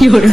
有人。